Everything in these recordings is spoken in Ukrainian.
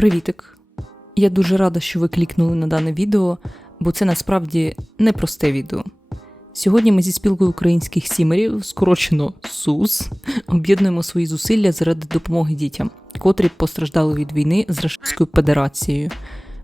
Привітик! Я дуже рада, що ви клікнули на дане відео, бо це насправді непросте відео. Сьогодні ми зі спілкою українських сімерів, скорочено СУС, об'єднуємо свої зусилля заради допомоги дітям, котрі постраждали від війни з Російською Федерацією.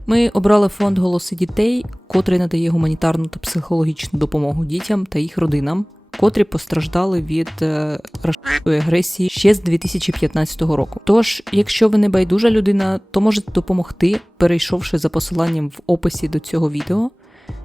Ми обрали фонд Голоси дітей, котрий надає гуманітарну та психологічну допомогу дітям та їх родинам, котрі постраждали від е, російської агресії ще з 2015 року. Тож, якщо ви не байдужа людина, то можете допомогти, перейшовши за посиланням в описі до цього відео.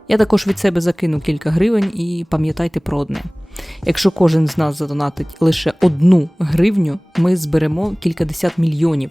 Я також від себе закину кілька гривень і пам'ятайте про одне. Якщо кожен з нас задонатить лише одну гривню, ми зберемо кількадесят мільйонів.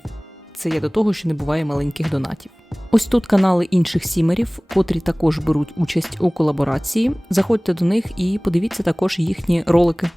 Це я до того, що не буває маленьких донатів. Ось тут канали інших сімерів, котрі також беруть участь у колаборації. Заходьте до них і подивіться також їхні ролики.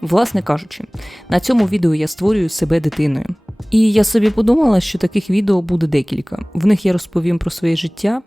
Власне кажучи, на цьому відео я створюю себе дитиною. І я собі подумала, що таких відео буде декілька. В них я розповім про своє життя,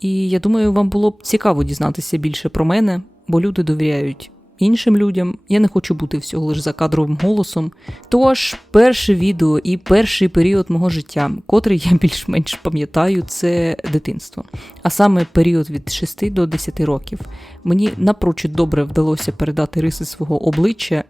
і я думаю, вам було б цікаво дізнатися більше про мене, бо люди довіряють іншим людям. Я не хочу бути всього лише за кадровим голосом. Тож, перше відео і перший період мого життя, котрий я більш-менш пам'ятаю, це дитинство. А саме період від 6 до 10 років. Мені напрочуд добре вдалося передати риси свого обличчя,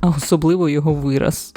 а особливо його вираз.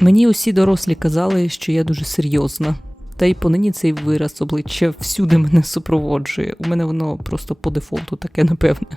Мені усі дорослі казали, що я дуже серйозна. Та й понині цей вираз обличчя всюди мене супроводжує. У мене воно просто по дефолту таке, напевне.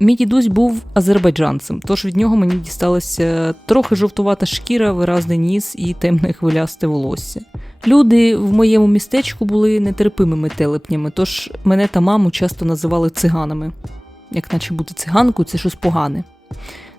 Мій дідусь був азербайджанцем, тож від нього мені дісталася трохи жовтувата шкіра, виразний ніс і темне хвилясте волосся. Люди в моєму містечку були нетерпимими телепнями, тож мене та маму часто називали циганами. Як наче бути циганкою, це щось погане.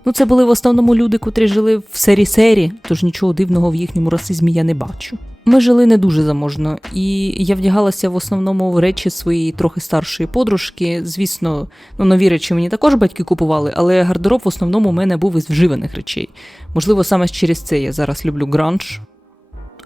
Ну, це були в основному люди, котрі жили в сері-сері, тож нічого дивного в їхньому расизмі я не бачу. Ми жили не дуже заможно, і я вдягалася в основному в речі своєї трохи старшої подружки. Звісно, ну нові речі мені також батьки купували, але гардероб в основному у мене був із вживаних речей. Можливо, саме через це я зараз люблю гранж.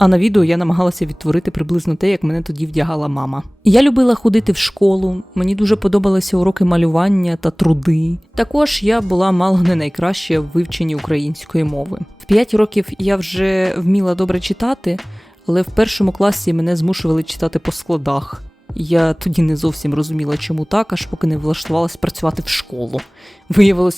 А на відео я намагалася відтворити приблизно те, як мене тоді вдягала мама. Я любила ходити в школу, мені дуже подобалися уроки малювання та труди. Також я була мало не найкраща в вивченні української мови. В 5 років я вже вміла добре читати, але в першому класі мене змушували читати по складах. Я тоді не зовсім розуміла, чому так, аж поки не влаштувалася працювати в школу. Виявилося,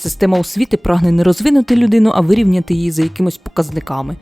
система освіти прагне не розвинути людину, а вирівняти її за якимось показниками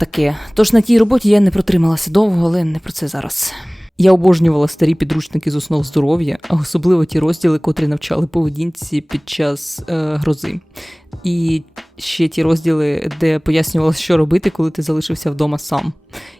таке. Тож на тій роботі я не протрималася довго, але не про це зараз. Я обожнювала старі підручники з основ здоров'я, а особливо ті розділи, котрі навчали поведінці під час е, грози. І ще ті розділи, де пояснювалося, що робити, коли ти залишився вдома сам.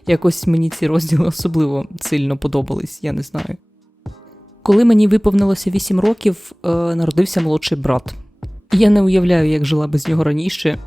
Якось мені ці розділи особливо сильно подобались, я не знаю. Коли мені виповнилося 8 років, е, народився молодший брат. Я не уявляю, як жила без нього раніше,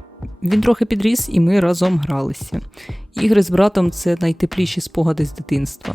він трохи підріс, і ми разом гралися. Ігри з братом це найтепліші спогади з дитинства.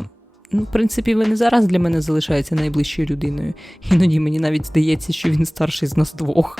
Ну, В принципі, він і зараз для мене залишається найближчою людиною. Іноді мені навіть здається, що він старший з нас двох.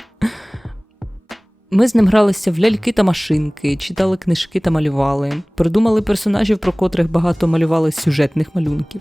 Ми з ним гралися в ляльки та машинки, читали книжки та малювали, придумали персонажів, про котрих багато малювали сюжетних малюнків.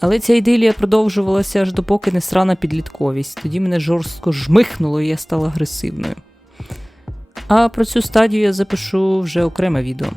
Але ця ідилія продовжувалася аж допоки не срана підлітковість. Тоді мене жорстко жмихнуло, і я стала агресивною. А про цю стадію я запишу вже окреме відео.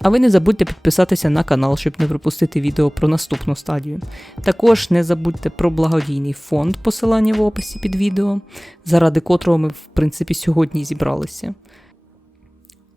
А ви не забудьте підписатися на канал, щоб не пропустити відео про наступну стадію. Також не забудьте про благодійний фонд, посилання в описі під відео, заради котрого ми, в принципі, сьогодні зібралися.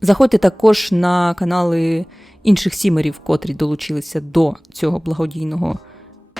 Заходьте також на канали інших сімерів, котрі долучилися до цього благодійного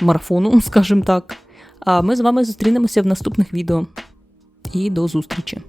марафону, скажімо так. А ми з вами зустрінемося в наступних відео. І до зустрічі!